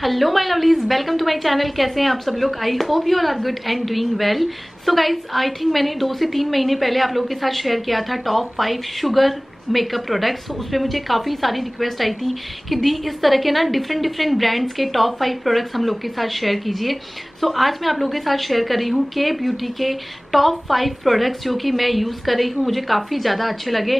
Hello my lovelies welcome to my channel कैसे हैं आप सब लोग? I hope you are good and doing well so guys I think मैंने दो से तीन महीने पहले आप लोगों के साथ शेयर किया था top five Sugar makeup products तो उसमें मुझे काफ़ी सारी रिक्वेस्ट आई थी कि दी इस तरह के ना डिफरेंट डिफरेंट ब्रांड्स के टॉप फाइव प्रोडक्ट्स हम लोग के साथ शेयर कीजिए। सो so, आज मैं आप लोगों के साथ शेयर कर रही हूँ के ब्यूटी के टॉप फाइव प्रोडक्ट्स जो कि मैं यूज़ कर रही हूँ। मुझे काफ़ी ज़्यादा अच्छे लगे।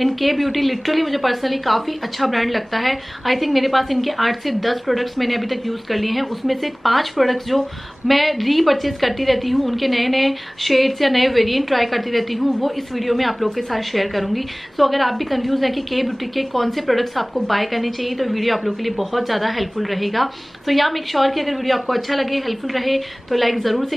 एंड के ब्यूटी लिटरली मुझे पर्सनली काफ़ी अच्छा ब्रांड लगता है। आई थिंक मेरे पास इनके आठ से दस प्रोडक्ट्स मैंने अभी तक यूज़ कर लिए हैं। उसमें से पाँच प्रोडक्ट्स जो मैं री परचेज करती रहती हूँ उनके नए नए शेड्स या नए वेरियंट ट्राई करती रहती हूँ वो इस वीडियो में आप लोग के साथ शेयर करूँगी। सो अगर आप भी कन्फ्यूज़ है कि के ब्यूटी के कौन से प्रोडक्ट्स आपको बाय करने चाहिए तो वीडियो आप लोग के लिए बहुत ज़्यादा हेल्पफुल रहेगा। तो या मेक श्योर कि अगर वीडियो आपको अच्छा लगे हेल्पफुल रहे तो लाइक ज़रूर से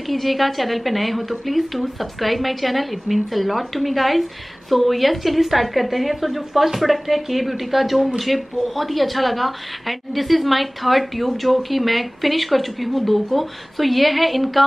कीजिएगा। चैनल पे नए हो तो please do subscribe my channel it means a lot to me guys so yes चलिए स्टार्ट करते हैं। सो so, जो फ़र्स्ट प्रोडक्ट है के ब्यूटी का जो मुझे बहुत ही अच्छा लगा and this is my third tube जो कि मैं फिनिश कर चुकी हूँ दो को। सो so, ये है इनका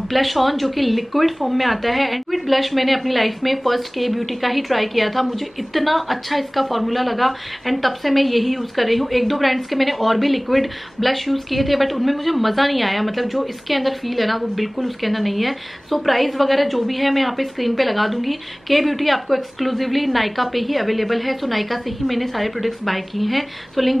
ब्लश ऑन जो कि लिक्विड फॉर्म में आता है। एंड लिक्विड ब्लश मैंने अपनी लाइफ में फ़र्स्ट के ब्यूटी का ही ट्राई किया था। मुझे इतना अच्छा इसका फॉर्मूला लगा एंड तब से मैं यही यूज़ कर रही हूँ। एक दो ब्रांड्स के मैंने और भी लिक्विड ब्लश यूज़ किए थे बट उनमें मुझे मज़ा नहीं आया। मतलब जो इसके अंदर फील है ना वो बिल्कुल उसके अंदर नहीं है। सो प्राइस वगैरह जो भी है मैं यहाँ पे स्क्रीन पे लगा दूँगी। के ब्यूटी आपको एक्सक्लूसिवली नायका पे ही अवेलेबल है। सो so, नायका से ही मैंने सारे प्रोडक्ट्स बाय किए हैं। सो लिंक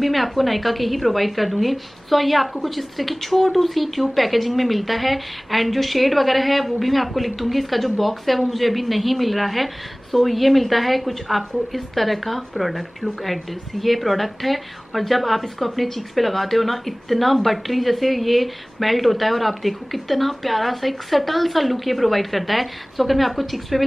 भी मैं आपको नायका के ही प्रोवाइड कर दूँगी। सो ये आपको कुछ इस तरह की छोटू सी ट्यूब पैकेजिंग में मिलता है। एंड जो शेड वगैरह है वो भी मैं आपको लिख दूँगी। इसका जो बॉक्स है वो मुझे अभी नहीं मिल रहा है। सो so, ये मिलता है कुछ आपको इस तरह का प्रोडक्ट लुक एट दिस ये प्रोडक्ट है और जब आप इसको अपने चीक्स पे लगाते हो ना इतना बटरी जैसे ये मेल्ट होता है और आप देखो कितना प्यारा सा एक सटल सा लुक ये प्रोवाइड करता है. सो so, अगर मैं आपको चिक्स पे भी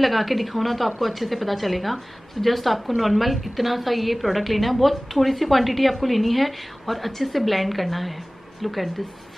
लगा के दिखाऊँ ना तो आपको अच्छे से पता चलेगा. सो so, जस्ट आपको नॉर्मल इतना सा ये प्रोडक्ट लेना है. बहुत थोड़ी सी क्वान्टिटी आपको लेनी है और अच्छे से ब्लैंड करना है. लुक एट दिस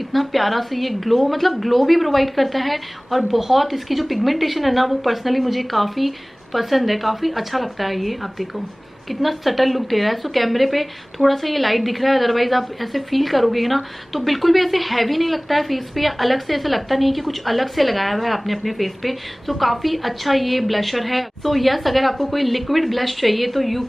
कितना प्यारा से ये ग्लो मतलब ग्लो भी प्रोवाइड करता है और बहुत इसकी जो पिगमेंटेशन है ना, वो पर्सनली मुझे काफ़ी पसंद है, काफ़ी अच्छा लगता है ये, आप देखो। कितना सटल लुक दे रहा है। सो कैमरे पे थोड़ा सा ये लाइट दिख रहा है अदरवाइज़ आप ऐसे फील करोगे ना तो बिल्कुल भी ऐसे हैवी नहीं लगता है फेस पे या अलग से ऐसा लगता नहीं कि कुछ अलग से लगाया हुआ है आपने अपने फेस पे। सो काफ़ी अच्छा ये ब्लशर है। सो so, यस yes, अगर आपको कोई लिक्विड ब्लश चाहिए तो you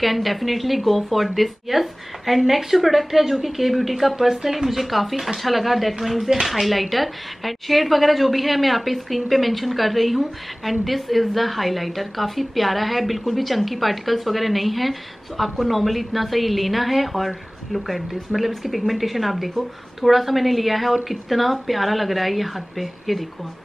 can definitely go for this yes and next जो प्रोडक्ट है जो कि के ब्यूटी का पर्सनली मुझे काफ़ी अच्छा लगा that one is a highlighter and shade वगैरह जो भी है मैं यहाँ पे स्क्रीन पे मेंशन कर रही हूँ। And this is the highlighter काफ़ी प्यारा है बिल्कुल भी चंकी पार्टिकल्स वगैरह नहीं है। सो so, आपको नॉर्मली इतना सा ये लेना है और लुक एट दिस मतलब इसकी पिगमेंटेशन आप देखो थोड़ा सा मैंने लिया है और कितना प्यारा लग रहा है ये हाथ पे. ये देखो आप.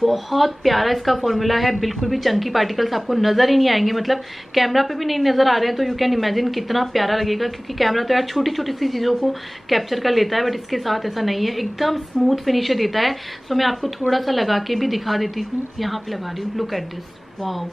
बहुत प्यारा इसका फॉर्मूला है. बिल्कुल भी चंकी पार्टिकल्स आपको नज़र ही नहीं आएँगे. मतलब कैमरा पे भी नहीं नज़र आ रहे हैं तो यू कैन इमेजिन कितना प्यारा लगेगा क्योंकि कैमरा तो यार छोटी छोटी सी चीज़ों को कैप्चर कर लेता है बट इसके साथ ऐसा नहीं है. एकदम स्मूथ फिनिश देता है. सो मैं आपको थोड़ा सा लगा के भी दिखा देती हूँ. यहाँ पे लगा रही हूँ. लुक एट दिस वाओ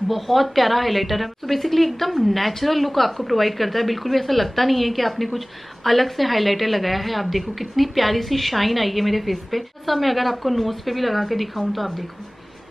बहुत प्यारा हाईलाइटर है। तो बेसिकली एकदम नेचुरल लुक आपको प्रोवाइड करता है। बिल्कुल भी ऐसा लगता नहीं है कि आपने कुछ अलग से हाईलाइटर लगाया है। आप देखो कितनी प्यारी सी शाइन आई है मेरे फेस पे। ऐसा मैं अगर आपको नोज़ पे भी लगा के दिखाऊँ तो आप देखो,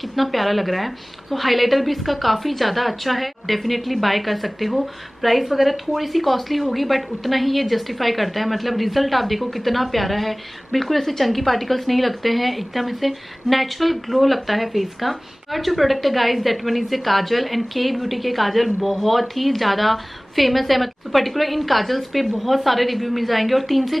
कितना प्यारा लग रहा है। तो हाईलाइटर भी इसका काफ़ी ज़्यादा अच्छा है। डेफिनेटली बाय कर सकते हो। प्राइस वगैरह थोड़ी सी कॉस्टली होगी बट उतना ही ये जस्टिफाई करता है। मतलब रिज़ल्ट आप देखो कितना प्यारा है। बिल्कुल ऐसे चंकी पार्टिकल्स नहीं लगते हैं। एकदम ऐसे नेचुरल ग्लो लगता है फेस का। और जो प्रोडक्ट है guys that one is a kajal and Kay Beauty के काजल बहुत ही ज़्यादा फ़ेमस है। मतलब पर्टिकुलर इन काजल्स पे बहुत सारे रिव्यू मिल जाएँगे और तीन से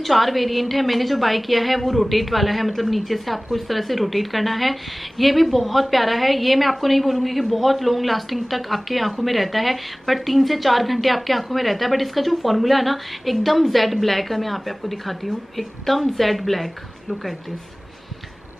चार वेरिएंट है। मैंने जो बाय किया है, वो रोटेट वाला है। मतलब नीचे से आपको इस तरह से रोटेट करना है। ये भी बहुत प्यारा है। ये मैं आपको नहीं बोलूँगी कि बहुत लॉन्ग लास्टिंग तक आपके आँखों में रहता है बट तीन से चार घंटे आपके आँखों में रहता है। बट इसका जो फॉर्मूला है ना, एकदम जेड ब्लैक है। मैं यहाँ पे आपको दिखाती हूँ। एकदम jet black look at this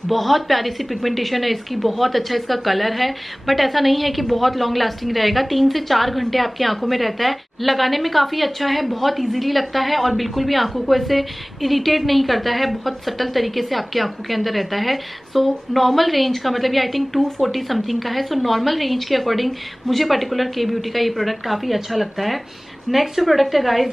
बहुत प्यारी सी पिगमेंटेशन है इसकी, बहुत अच्छा इसका कलर है बट ऐसा नहीं है कि बहुत लॉन्ग लास्टिंग रहेगा। तीन से चार घंटे आपकी आँखों में रहता है। लगाने में काफ़ी अच्छा है, बहुत इजीली लगता है और बिल्कुल भी आँखों को ऐसे इरिटेट नहीं करता है, बहुत सटल तरीके से आपकी आँखों के अंदर रहता है। सो नॉर्मल रेंज का मतलब ये आई थिंक टू समथिंग का है। सो नॉर्मल रेंज के अकॉर्डिंग मुझे पर्टिकुलर के ब्यूटी का ये प्रोडक्ट काफ़ी अच्छा लगता है। नेक्स्ट जो प्रोडक्ट है guys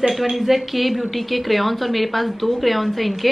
that one is a Kay Beauty के क्रेयॉन्स और मेरे पास दो क्रेयॉन्स हैं इनके।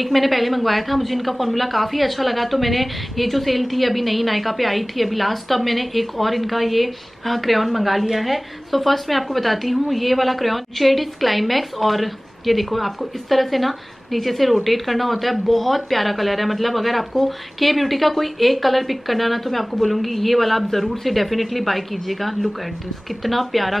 एक मैंने पहले मंगवाया था मुझे इनका फॉर्मूला काफ़ी अच्छा लगा तो मैंने ये जो सेल थी अभी नई नायका पे आई थी अभी लास्ट तब मैंने एक और इनका ये क्रेयॉन मंगा लिया है। सो so, फ़र्स्ट मैं आपको बताती हूँ ये वाला क्रेयॉन शेड इज़ क्लाइमैक्स और ये देखो आपको इस तरह से ना नीचे से रोटेट करना होता है, बहुत प्यारा कलर है। मतलब अगर आपको के ब्यूटी का कोई एक कलर पिक करना ना तो मैं आपको बोलूँगी, ये वाला आप ज़रूर से डेफिनेटली बाय कीजिएगा। लुक एट दिस कितना प्यारा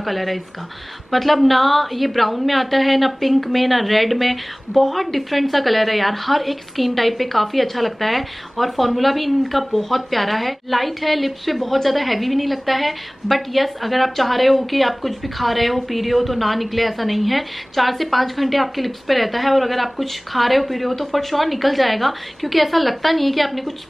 कलर है इसका। मतलब ना ये ब्राउन में आता है, ना पिंक में, ना रेड में, बहुत डिफरेंट सा कलर है यार। हर एक स्किन टाइप पे काफ़ी अच्छा लगता है और फॉर्मूला भी इनका बहुत प्यारा है। लाइट है लिप्स पे बहुत ज़्यादा हैवी भी नहीं लगता है बट यस अगर आप चाह रहे हो कि आप कुछ भी खा रहे हो, पी रहे हो तो ना निकले, ऐसा नहीं है। चार से पाँच घंटे आपके लिप्स पे रहता है और अगर आप कुछ खा रहे हो, पी रहे हो तो फॉर श्योर निकल जाएगा, क्योंकि ऐसा लगता नहीं है कि आपने कुछ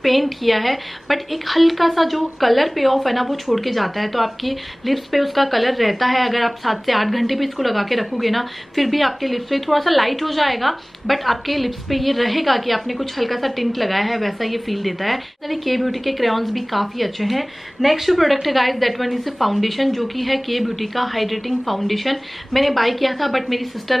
पेंट किया है बट एक हल्का सा जो कलर पे ऑफ़ है ना, वो छोड़ के जाता है तो आपकी लिप्स पे उसका कलर रहता है, अगर आप सात से आठ घंटे भी इसको लगा के रखोगे ना, फिर भी आपके लिप्स पे थोड़ा सा लाइट हो जाएगा बट आपके लिप्स पे ये रहेगा कि आपने कुछ हल्का सा टिंट लगाया है, वैसा ये फील देता है। के ब्यूटी के क्रेन्स भी काफ़ी अच्छे हैं। नेक्स्ट जो प्रोडक्ट है guys that one is foundation जो कि है के ब्यूटी का हाइड्रेटिंग फाउंडेशन मैंने बाय किया था बट मेरी सिस्टर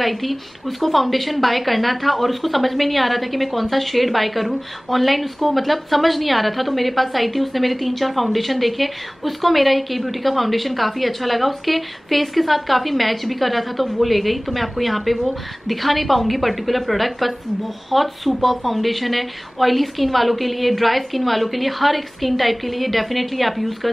आई थी, उसको फाउंडेशन बाय करना था और उसको समझ में नहीं आ रहा था कि मैं कौन सा शेड बाय करूँ। ऑनलाइन उसको मतलब समझ नहीं आ रहा था तो मेरे पास आई थी, उसने मेरे तीन चार फाउंडेशन देखे। उसको मेरा ये के ब्यूटी का फाउंडेशन काफ़ी अच्छा लगा। उसके फेस के साथ काफ़ी मैच भी कर रहा था तो वो ले गई। तो मैं आपको यहाँ पे वो दिखा नहीं पाऊँगी पर्टिकुलर प्रोडक्ट बस बहुत सुपर फाउंडेशन है। ऑयली स्किन वालों के लिए ड्राई स्किन वालों के लिए, हर एक स्किन टाइप के लिए डेफिनेटली आप यूज़ कर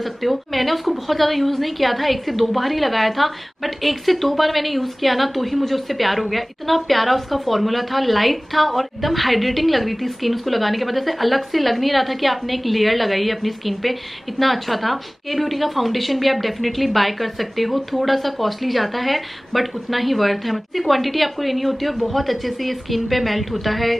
सकते हो। मैंने उसको बहुत ज़्यादा यूज़ नहीं किया था, एक से दो बार ही लगाया था बट एक से दो बार मैंने यूज़ किया ना तो ही मुझे उससे प्यार हो गया। इतना प्यारा उसका फॉर्मूला था लाइट था और एकदम हाइड्रेटिंग लग रही थी स्किन उसको लगाने के बाद। ऐसे अलग से लग नहीं रहा था कि आपने एक लेयर लगाई है अपनी स्किन पे। इतना अच्छा था। के ब्यूटी का फाउंडेशन भी आप डेफिनेटली बाय कर सकते हो। थोड़ा सा कॉस्टली जाता है बट उतना ही वर्थ है। मतलब क्वांटिटी आपको लेनी होती है और बहुत अच्छे से ये स्किन पे मेल्ट होता है,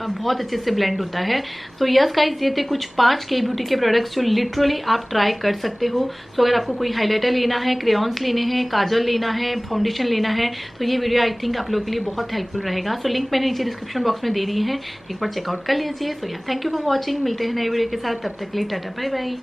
बहुत अच्छे से ब्लेंड होता है। तो यस गाइज़ ये थे कुछ पाँच के ब्यूटी के प्रोडक्ट्स जो लिटरली आप ट्राई कर सकते हो। सो अगर आपको कोई हाईलाइटर लेना है क्रेयॉन्स लेने हैं, काजल लेना है फाउंडेशन लेना है तो ये वीडियो आई थिंक आप लोगों के लिए बहुत हेल्पफुल रहेगा। सो लिंक मैंने नीचे डिस्क्रिप्शन बॉक्स में दे दिए हैं। एक बार चेकआउट कर लीजिए। सो या थैंक यू फॉर वॉचिंग मिलते हैं नए वीडियो के साथ। तब तक लिए टाटा बाय बाय